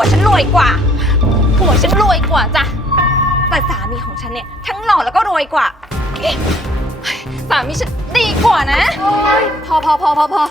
ผัวฉันรวยกว่า ผัวฉันรวยกว่าจ้ะ แต่สามีของฉันเนี่ยทั้งหล่อแล้วก็รวยกว่าเอ๊ะสามีฉันดีกว่านะ พอพอพอพอพอ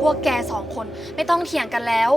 พวกแกสองคนไม่ต้องเถียงกันแล้ว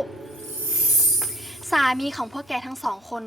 สามีของพวกแกทั้งสองคน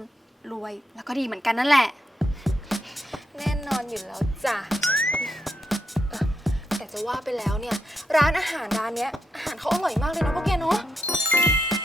รวยแล้วก็ดีเหมือนกันนั่นแหละ แน่นอนอยู่แล้วจ้ะแต่จะว่าไปแล้วเนี่ย ร้านอาหารร้านเนี้ยอาหารเขาอร่อยมากเลยนะพวกแกเนาะใ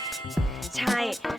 ช่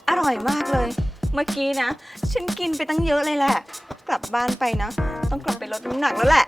อร่อยมากเลย เมื่อกี้นะ ฉันกินไปตั้งเยอะเลยแหละ กลับบ้านไปนะ ต้องกลับไปลดน้ำหนักแล้วแหละ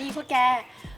นี่พวกแก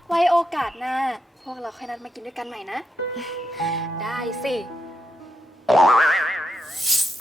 ไว้โอกาสหน้า พวกเราค่อยนัดมากินด้วยกันใหม่นะ ได้สิ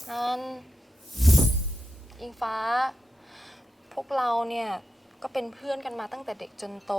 นันอิงฟ้า พวกเราเนี่ย ก็เป็นเพื่อนกันมาตั้งแต่เด็กจนโต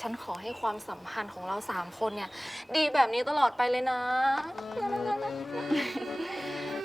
ฉันขอให้ความสัมพันธ์ของเราสามคนเนี่ย ดีแบบนี้ตลอดไปเลยนะ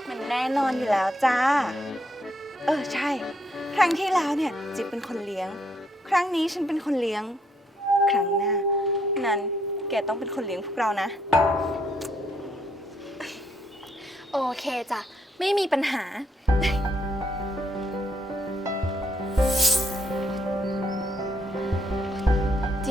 มันแน่นอนอยู่แล้วจ้า เออใช่ ครั้งที่แล้วเนี่ยจิ๊บเป็นคนเลี้ยง ครั้งนี้ฉันเป็นคนเลี้ยง ครั้งหน้า นั้นแกต้องเป็นคนเลี้ยงพวกเรานะ โอเคจ้ะ ไม่มีปัญหา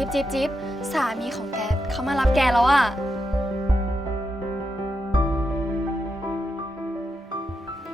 จิ๊บจิ๊บจิ๊บสามีของแกเขามารับแกแล้วอะ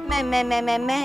แหม่แหม่แหม่แหม่แหม่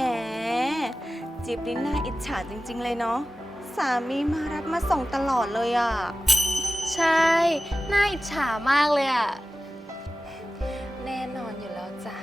จิ๊บนี่น่าอิจฉาจริง ๆ เลยเนาะสามีมารับมาส่งตลอดเลยอะใช่น่าอิจฉามากเลยอะแน่นอนอยู่แล้วจ้ะ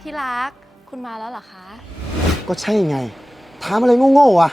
ที่รัก คุณมาแล้วเหรอคะ ก็ใช่ไง ถามอะไรโง่ๆวะ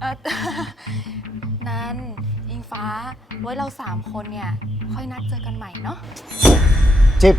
เออ นันอิงฟ้า ไว้เราสามคนเนี่ย ค่อยนัดเจอกันใหม่เนาะ จิบ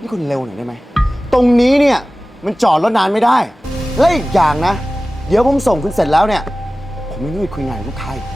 นี่คุณเร็วหน่อยได้ไหม ตรงนี้เนี่ย มันจอดรถนานไม่ได้ และอีกอย่างนะ เดี๋ยวผมส่งคุณเสร็จแล้วเนี่ย ผมไม่รู้ไปคุยงานกับลูกค้าอีก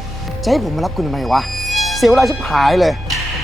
จะให้ผมมารับคุณทำไมวะ เสียเวลาชิบหายเลย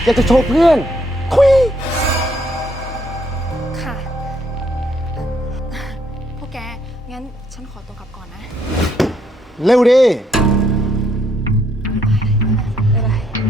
อยากจะโชว์เพื่อน คุย ค่ะพวกแก งั้นฉันขอตัวกลับก่อนนะ เร็วดิ บ๊ายบายนึ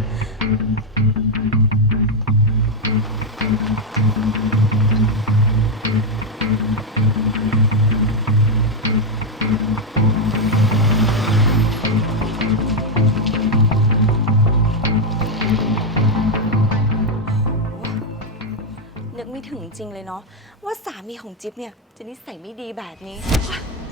เลยเนาะว่าสามีของจิ๊บเนี่ยจะนิสัยไม่ดีแบบนี้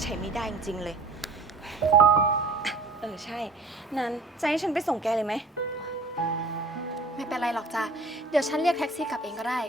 ใช้ไม่ได้จริงๆเลย เออใช่ นั้นจะให้ฉันไปส่งแกเลยไหม ไม่เป็นไรหรอกจ้ะเดี๋ยวฉันเรียกแท็กซี่กลับเองก็ได้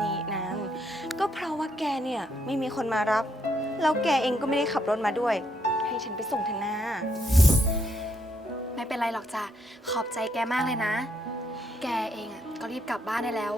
นี่น้ำก็เพราะว่าแกเนี่ยไม่มีคนมารับ แล้วแกเองก็ไม่ได้ขับรถมาด้วย ให้ฉันไปส่งเถอะนะไม่เป็นไรหรอกจ้ะขอบใจแกมากเลยนะ แกเองอะ ก็รีบกลับบ้านได้แล้ว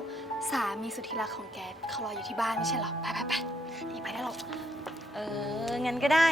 สามีสุดที่รักของแกเขารออยู่ที่บ้านไม่ใช่เหรอ ไปไปไปนี่ไปได้หรอกเออ งั้นก็ได้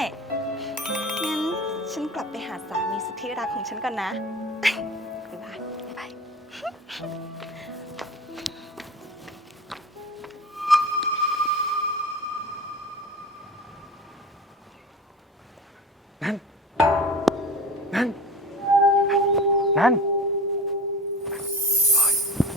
งั้นฉันกลับไปหาสามีสุดที่รักของฉันก่อนนะ บ๊ายบาย บ๊ายบาย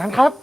นั่นครับ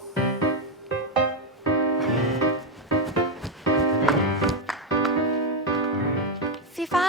ฟีฟ้า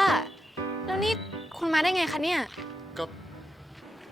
แล้วนี่คุณมาได้ไงคะเนี่ย ก็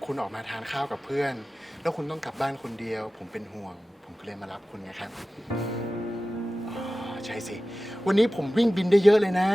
คุณออกมาทานข้าวกับเพื่อน แล้วคุณต้องกลับบ้านคนเดียว ผมเป็นห่วง ผมก็เลยมารับคุณไงครับอ๋อใช่สิ วันนี้ผมวิ่งบินได้เยอะเลยนะ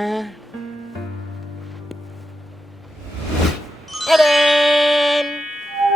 อะเดน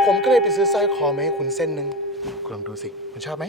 ผมก็เลยไปซื้อสร้อยคอมาให้คุณเส้นหนึ่งคุณ ลองดูสิ คุณชอบไหม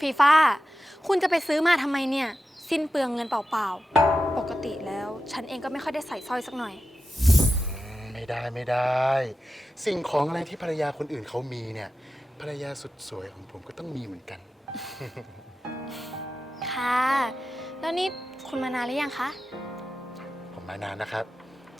ฟีฟ้า คุณจะไปซื้อมาทำไมเนี่ย สิ้นเปลืองเงินเปล่าๆ ปกติแล้ว ฉันเองก็ไม่ค่อยได้ใส่สร้อยสักหน่อยอืมไม่ได้ไม่ได้ สิ่งของอะไรที่ภรรยาคนอื่นเขามีเนี่ย ภรรยาสุดสวยของผมก็ต้องมีเหมือนกัน ค่ะ แล้วนี่คุณมานานหรือยังคะ ผมมานานนะครับ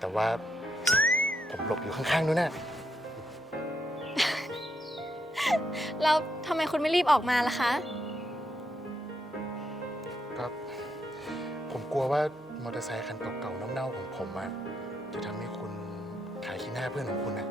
แต่ว่าผมหลบอยู่ข้างๆนู้นน่ะ แล้วทำไมคุณไม่รีบออกมาล่ะคะก็ผมกลัวว่ามอเตอร์ไซค์คันเก่าๆเน่าๆของผมอะจะทำให้คุณขายขี้หน้าเพื่อนของคุณนะ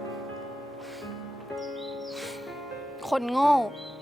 คนโง่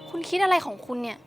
คุณคิดอะไรของคุณเนี่ย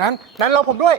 นั้น นั้นเราผมด้วย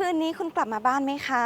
คืนนี้คุณกลับมาบ้านไหมคะ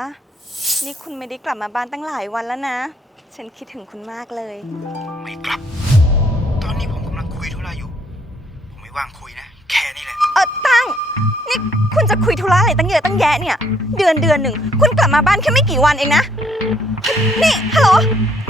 นี่คุณไม่ได้กลับมาบ้านตั้งหลายวันแล้วนะ ฉันคิดถึงคุณมากเลย ไม่กลับ ตอนนี้ผมกำลังคุยธุระอยู่ ผมไม่ว่างคุยนะ แค่นี้แหละ เออตั้ง นี่คุณจะคุยธุระอะไรตั้งเยอะตั้งแยะเนี่ย เดือนเดือนหนึ่ง คุณกลับมาบ้านแค่ไม่กี่วันเองนะ นี่ฮัลโหล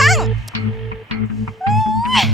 ตั้งเฮ้ย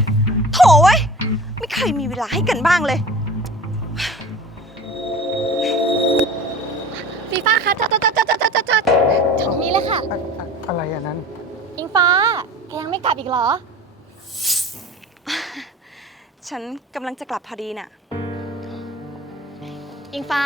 โถไว้ย ไม่เคยมีเวลาให้กันบ้างเลย ฟีฟ้าคะจอดจอดจอดจอดจอดจอดจอดจอดตรงนี้เลยค่ะ อะไรอะนั้น อิงฟ้าแกยังไม่กลับอีกเหรอ ฉันกำลังจะกลับพอดีน่ะ อิงฟ้า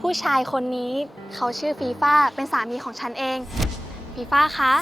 ผู้ชายคนนี้เขาชื่อฟีฟ้าเป็นสามีของฉันเอง ฟีฟ้าคะ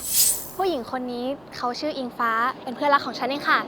ผู้หญิงคนนี้เขาชื่ออิงฟ้าเป็นเพื่อนรักของฉันเองค่ะ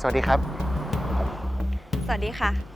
สวัสดีครับ สวัสดีค่ะ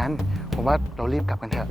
นั้นผมว่าเรารีบกลับกันเถอะ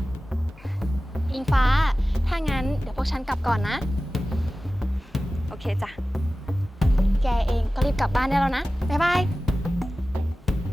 อิงฟ้า ถ้างั้นเดี๋ยวพวกฉันกลับก่อนนะ โอเคจ้ะ แกเองก็รีบกลับบ้านได้แล้วนะ บ๊ายบาย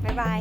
บ๊ายบาย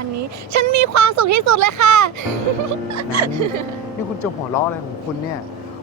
วันนี้ ฉันมีความสุขที่สุดเลยค่ะนั้นนี่คุณจะหัวเราะอะไรของคุณเนี่ย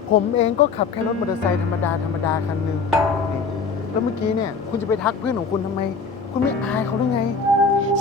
ผมเองก็ขับแค่รถมอเตอร์ไซค์ธรรมดาธรรมดาคันหนึ่งนี่แล้วเมื่อกี้เนี่ย คุณจะไปทักเพื่อนของคุณทำไม คุณไม่อายเขาหรือไง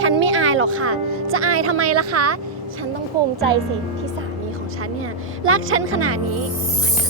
ฉันไม่อายหรอกค่ะ จะอายทำไมล่ะคะ ฉันต้องภูมิใจสิที่สามีของฉันเนี่ย รักฉันขนาดนี้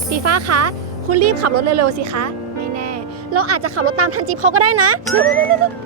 ฟีฟ้าคะ คุณรีบขับรถเร็วๆสิคะ ไม่แน่ เราอาจจะขับรถตามทันจิบเขาก็ได้นะนั้นพ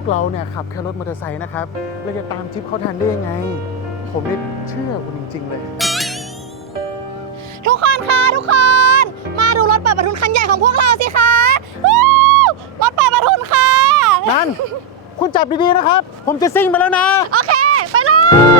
วกเราเนี่ยขับแค่รถมอเตอร์ไซค์นะครับเราจะตามจิ๊บเขาทันได้ยังไง ผมเนี่ยเชื่อคุณจริง ๆ เลย ทุกคนค่ะทุกคน มาดูรถเปิดประทุนคันใหญ่ของพวกเราสิคะวู้รถเปิดประทุนค่ะ นั้นคุณจับดี ๆ นะครับ ผมจะซิ่งไปแล้วนะ โอเค ไปเลย